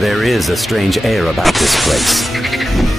There is a strange air about this place.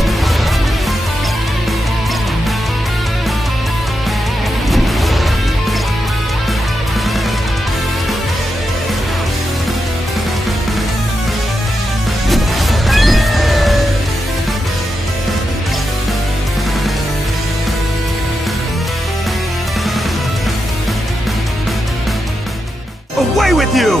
Away with you!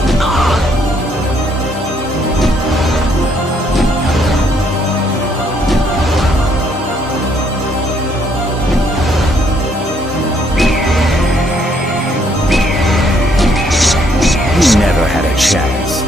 Never had a chance.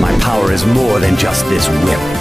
My power is more than just this whip.